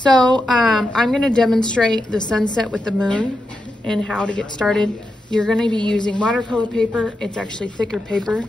So um, I'm gonna demonstrate the sunset with the moon and how to get started. You're gonna be using watercolor paper. It's actually thicker paper.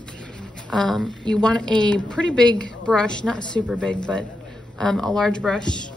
Um, you want a pretty big brush, not super big, but um, a large brush.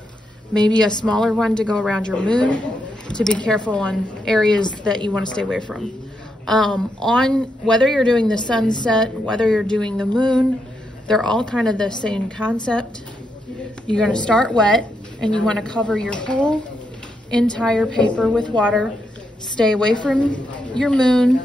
Maybe a smaller one to go around your moon to be careful on areas that you wanna stay away from. Um, on whether you're doing the sunset, whether you're doing the moon, they're all kind of the same concept. You're gonna start wet and you wanna cover your whole entire paper with water. Stay away from your moon.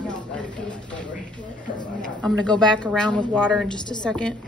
I'm gonna go back around with water in just a second.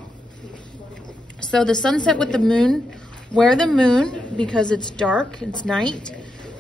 So the sunset with the moon, where the moon, because it's dark, it's night,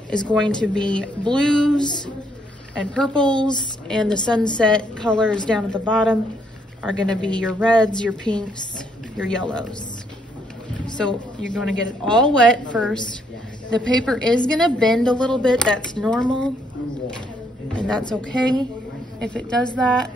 is going to be blues and purples, and the sunset colors down at the bottom are gonna be your reds, your pinks, your yellows. So you're gonna get it all wet first. The paper is gonna bend a little bit, that's normal, and that's okay if it does that.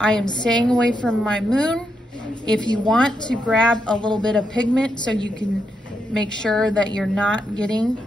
I am staying away from my moon. If you want to grab a little bit of pigment so you can make sure that you're not getting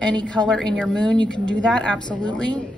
any color in your moon, you can do that, absolutely.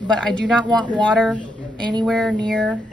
But I do not want water anywhere near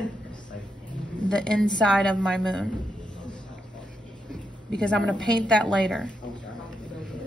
the inside of my moon because I'm gonna paint that later.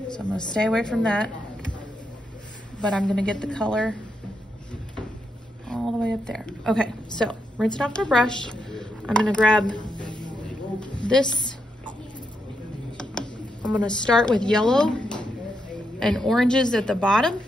So I'm gonna stay away from that, but I'm gonna get the color all the way up there. Okay, so rinse it off my brush. I'm gonna grab this. I'm gonna start with yellow and oranges at the bottom.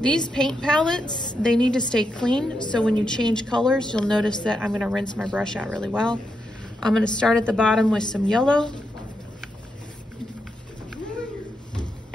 These paint palettes, they need to stay clean. So when you change colors, you'll notice that I'm gonna rinse my brush out really well. I'm gonna start at the bottom with some yellow.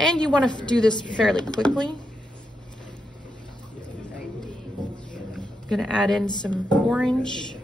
And you wanna do this fairly quickly. I'm gonna add in some orange.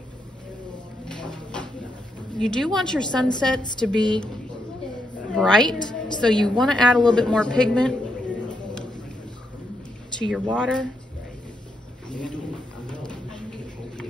You do want your sunsets to be bright, so you wanna add a little bit more pigment to your water.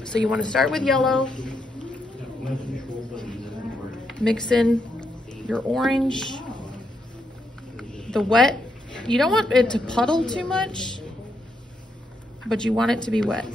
So you wanna start with yellow, mix in your orange, the wet. You don't want it to puddle too much, but you want it to be wet.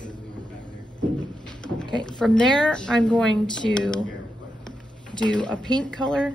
Okay, from there, I'm going to do a pink color.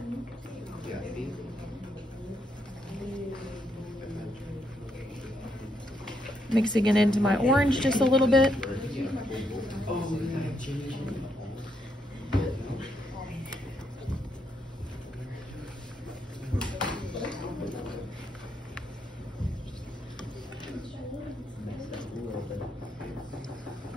Mixing it into my orange just a little bit.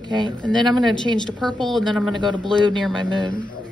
Okay, and then I'm gonna change to purple and then I'm gonna go to blue near my moon.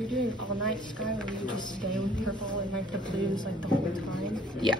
You're doing all night sky, will you just stay with purple and like the blues like the whole time? Yeah.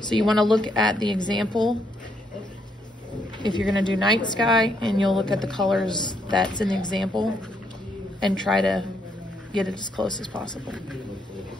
So you wanna look at the example if you're gonna do night sky and you'll look at the colors that's in the example and try to get it as close as possible.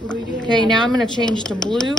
Okay, now I'm gonna change to blue.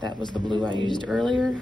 That was the blue I used earlier.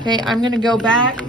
Okay, I'm gonna go back.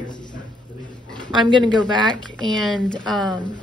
I'm gonna go back and um,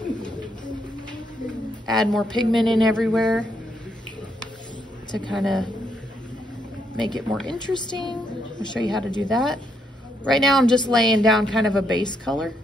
add more pigment in everywhere to kind of make it more interesting. I'll show you how to do that. Right now I'm just laying down kind of a base color.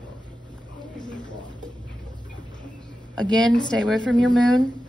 Again, stay away from your moon.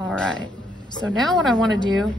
All right, so now what I wanna do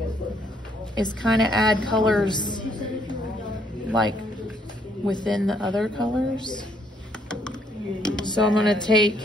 is kind of add colors like within the other colors. So I'm gonna take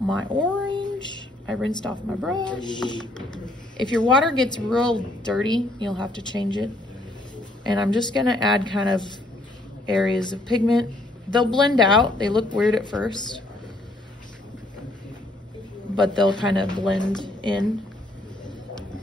my orange, I rinsed off my brush. If your water gets real dirty, you'll have to change it. And I'm just gonna add kind of areas of pigment. They'll blend out, they look weird at first but they'll kind of blend in.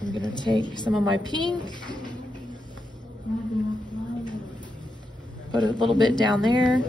I'm gonna take some of my pink. Put a little bit down there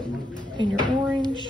in your orange.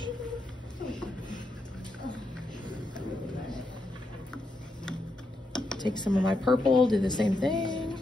Take some of my purple, do the same thing.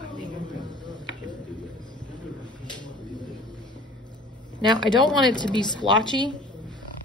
Now, I don't want it to be splotchy,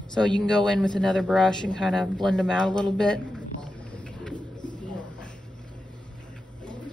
so you can go in with another brush and kind of blend them out a little bit.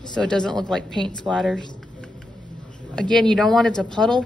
So it doesn't look like paint splatters. Again, you don't want it to puddle.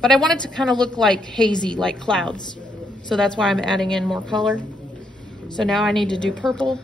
But I want it to kind of look like hazy, like clouds. So that's why I'm adding in more color. So now I need to do purple.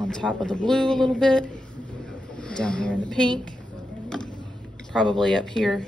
On top of the blue a little bit. Down here in the pink. Probably up here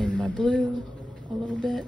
in my blue a little bit.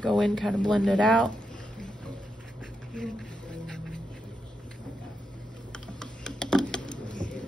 Go in, kind of blend it out.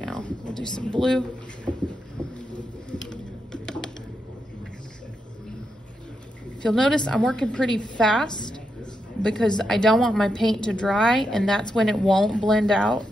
Now we'll do some blue. If you'll notice, I'm working pretty fast because I don't want my paint to dry and that's when it won't blend out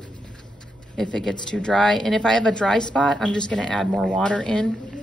if it gets too dry. And if I have a dry spot, I'm just gonna add more water in.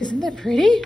Isn't that pretty?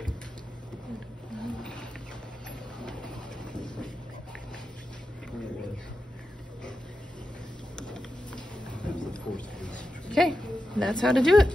Okay, that's how to do it.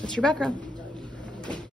That's your background.